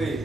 прости.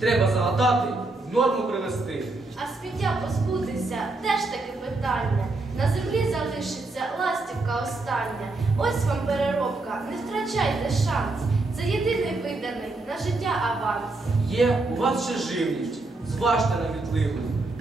Треба загадати, в норму привести. А сміття позбудеться теж таке питання. На землі залишиться ластівка остання. Ось вам переробка, не втрачайте шанс. Це єдиний виданий на життя аванс. Є у вас ще живність, зважте на відливу.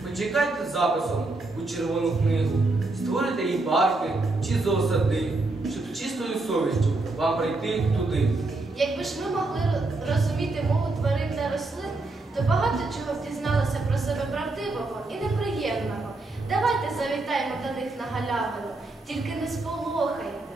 Почекайте записом у червону книгу. Створите їй парки чи зоосади, щоб чистою совістю вам прийти туди. Якби ж ми могли розуміти мову тварин та рослин, то багато чого дізналися про себе правдивого і неприємного. Давайте завітаємо до них на галявину, тільки не сполохайте.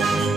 Thank.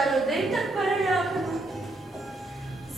Ще людей так перелякано.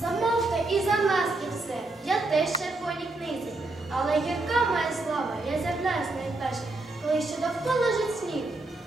Замовте і за нас, і все. Я теж червоні книзі. Але гірка моя слава, я з'являюсь найперше, коли ще довкола лежить сніг.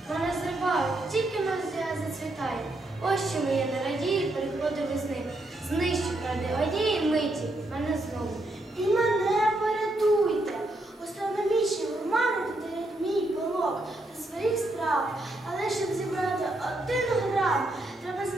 Мене зривають, тільки мозя зацвітає. Ось чому я не радію, приходу весни. Знищу ради однієї миті мене знову. І мене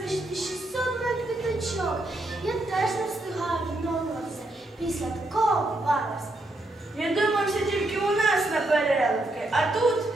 вишити 600 на квіточок. Я теж не встигаю відновлюватися після такого валася. Я думався тільки у нас на переливки, а тут.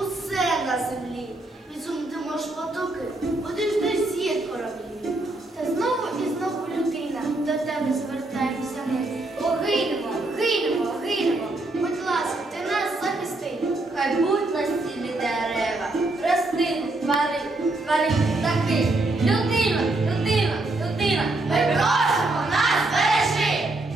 усе на землі. Відсунутимеш потоки.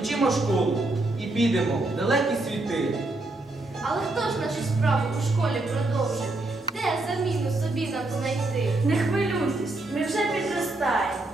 Закінчимо школу і підемо в далекі світи. Але хто ж нашу справу у школі продовжить? Де заміну собі нам знайти? Не хвилюйтесь, ми вже підростаємо.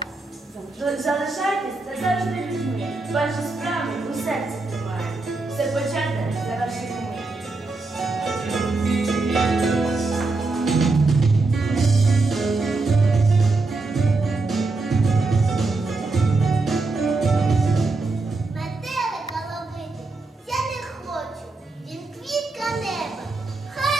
Залишайтесь та завжди людьми. Ваші справи у серці тримають. Все почати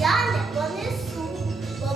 я не понесу, бо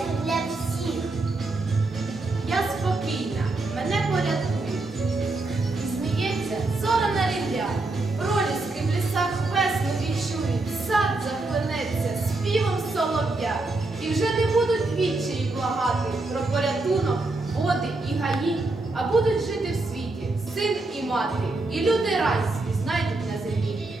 солов'я. І вже не будуть відчаї благати про порятунок, води і гаї, а будуть жити в світі син і мати, і люди райські знайдуть на землі.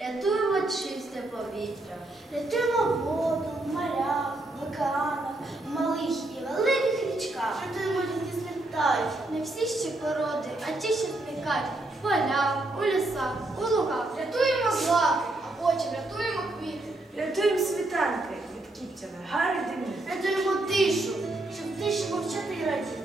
Рятуємо чисте повітря. Рятуємо воду в морях, в океанах, в малих і великих річках. Рятуємо які злітають. Не всі ще породи, а ті, що зникають. В полях, у лісах, у лугах. Рятуємо злаки, а рятуємо квіти. Рятуємо світанки від кіптями, гари димів. Рятуємо тишу, щоб тиші мовчати і радіти.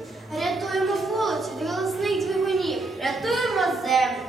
Рятуємо вулиці від голосних двигунів. Рятуємо землю,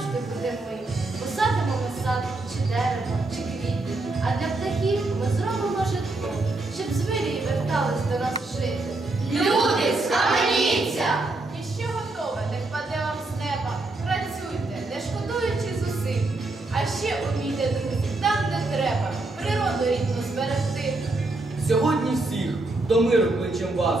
Сьогодні всіх до миру кличем вас,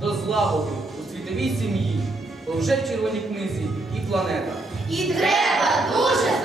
до злагоди у світовій сім'ї, бо вже в червоній книзі і планета. І треба дуже